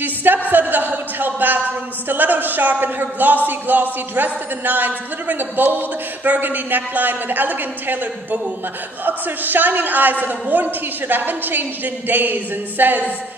She steps out of the hotel bathroom, stiletto sharp in her glossy, glossy dress to the nines, glittering a bold burgundy neckline with elegant tailored boom, looks her shining eyes on a worn t-shirt I haven't changed in days and says,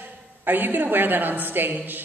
are you going to wear that on stage?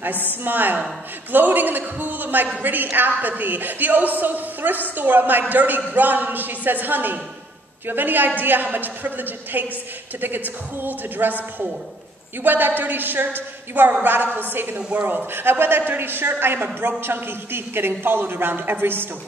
I smile, gloating in the cool of my gritty apathy, the oh so thrift store of my dirty grunge. She says, honey, do you have any idea how much privilege it takes to think it's cool to dress poor? You wear that dirty shirt, you are a radical saving the world. I wear that dirty shirt, I am a broke, chunky thief getting followed around every store.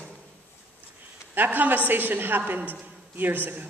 That conversation happened years ago.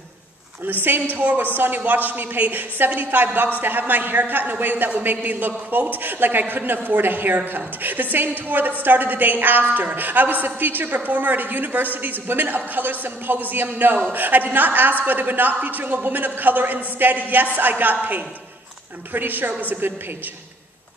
On the same tour where Sonia watched me pay 75 bucks to have my hair cut in a way that would make me look, quote, like I couldn't afford a haircut. The same tour that started the day after. I was the featured performer at a university's Women of Color Symposium. No, I did not ask whether we're not featuring a woman of color instead. Yes, I got paid. I'm pretty sure it was a good paycheck.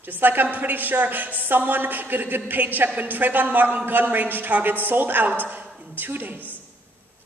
Just like I'm pretty sure someone got a good paycheck when Trayvon Martin gun range targets sold out in two days.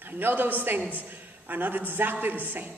I know those things are not exactly the same.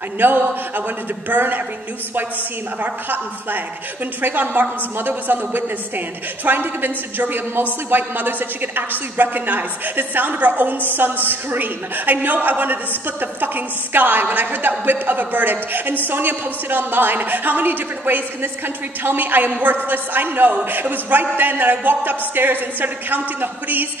I know I wanted to burn every noose white seam of our cotton flag when Trayvon Martin's mother was on the witness stand, trying to convince a jury of mostly white mothers that she could actually recognize the sound of her own son's scream. I know I wanted to split the fucking sky when I heard that whip of a verdict, and Sonia posted online, how many different ways can this country tell me I am worthless? I know. It was right then that I walked upstairs and started counting the hoodies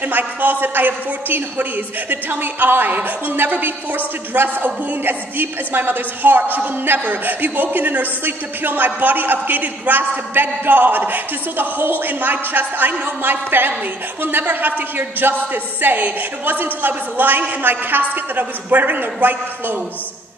in my closet. I have 14 hoodies that tell me I will never be forced to dress a wound as deep as my mother's heart. She will never be woken in her sleep to peel my body of gated grass to beg God to sew the hole in my chest. I know my family will never have to hear justice say it wasn't until I was lying in my casket that I was wearing the right clothes.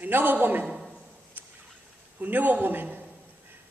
I know a woman who knew a woman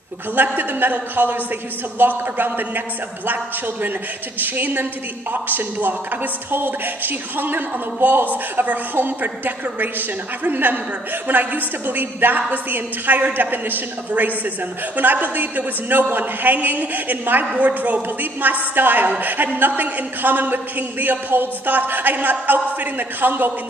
who collected the metal collars they used to lock around the necks of black children to chain them to the auction block. I was told she hung them on the walls of her home for decoration. I remember when I used to believe that was the entire definition of racism, when I believed there was no one hanging in my wardrobe, believed my style had nothing in common with King Leopold's, thought I am not outfitting the Congo in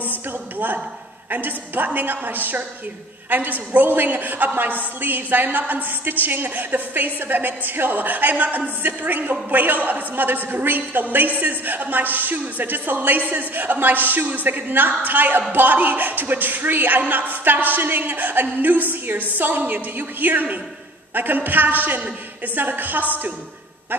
spilled blood. I'm just buttoning up my shirt here. I'm just rolling up my sleeves. I am not unstitching the face of Emmett Till. I am not unzippering the wail of his mother's grief. The laces of my shoes are just the laces of my shoes that could not tie a body to a tree. I'm not fashioning a noose here. Sonia, do you hear me? My compassion is not a costume. My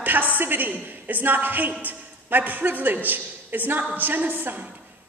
passivity is not hate. My privilege is not genocide.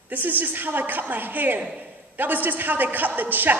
This is just how I cut my hair. That was just how they cut the check.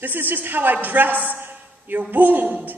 This is just how I dress your wound.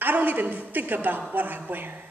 I don't even think about what I wear.